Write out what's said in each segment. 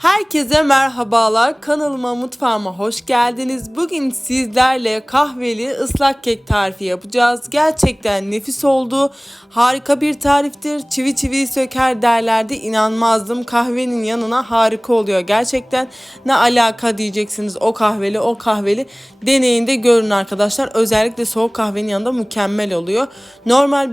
Herkese merhabalar. Kanalıma mutfağıma hoş geldiniz. Bugün sizlerle kahveli ıslak kek tarifi yapacağız. Gerçekten nefis oldu. Harika bir tariftir. Çivi çivi söker derlerdi. İnanmazdım. Kahvenin yanına harika oluyor. Gerçekten ne alaka diyeceksiniz. O kahveli o kahveli. Deneyin de görün arkadaşlar. Özellikle soğuk kahvenin yanında mükemmel oluyor. Normal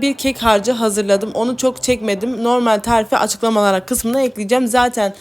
bir kek harcı hazırladım. Onu çok çekmedim. Normal tarifi açıklamalara kısmına ekleyeceğim. Zaten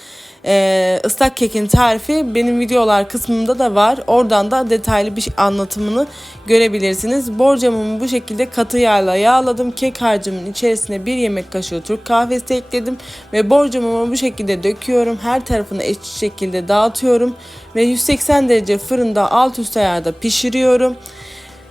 ee, ıslak kekin tarifi benim videolar kısmında da var. Oradan da detaylı bir anlatımını görebilirsiniz. Borcamımı bu şekilde katı yağla yağladım. Kek harcımın içerisine bir yemek kaşığı Türk kahvesi ekledim. Ve borcamımı bu şekilde döküyorum. Her tarafını eşit şekilde dağıtıyorum. Ve 180 derece fırında alt üst ayarda pişiriyorum.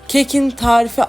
Kekin tarifi e,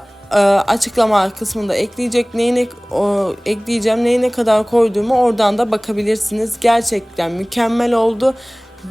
açıklama kısmında ekleyecek neyine o, ekleyeceğim neyine kadar koyduğumu oradan da bakabilirsiniz. Gerçekten mükemmel oldu.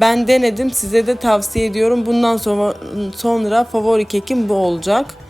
Ben denedim size de tavsiye ediyorum. Bundan sonra sonra favori kekim bu olacak.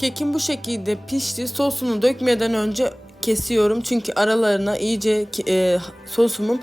Kekim bu şekilde pişti. Sosunu dökmeden önce kesiyorum. Çünkü aralarına iyice e, sosumun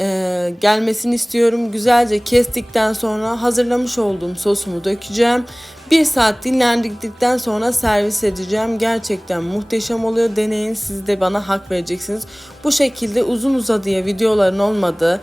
e, gelmesini istiyorum. Güzelce kestikten sonra hazırlamış olduğum sosumu dökeceğim. Bir saat dinlendikten sonra servis edeceğim. Gerçekten muhteşem oluyor. Deneyin siz de bana hak vereceksiniz. Bu şekilde uzun uzadıya videoların olmadığı,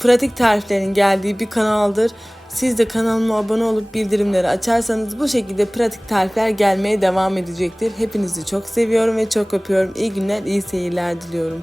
pratik tariflerin geldiği bir kanaldır. Siz de kanalıma abone olup bildirimleri açarsanız bu şekilde pratik tarifler gelmeye devam edecektir. Hepinizi çok seviyorum ve çok öpüyorum. İyi günler, iyi seyirler diliyorum.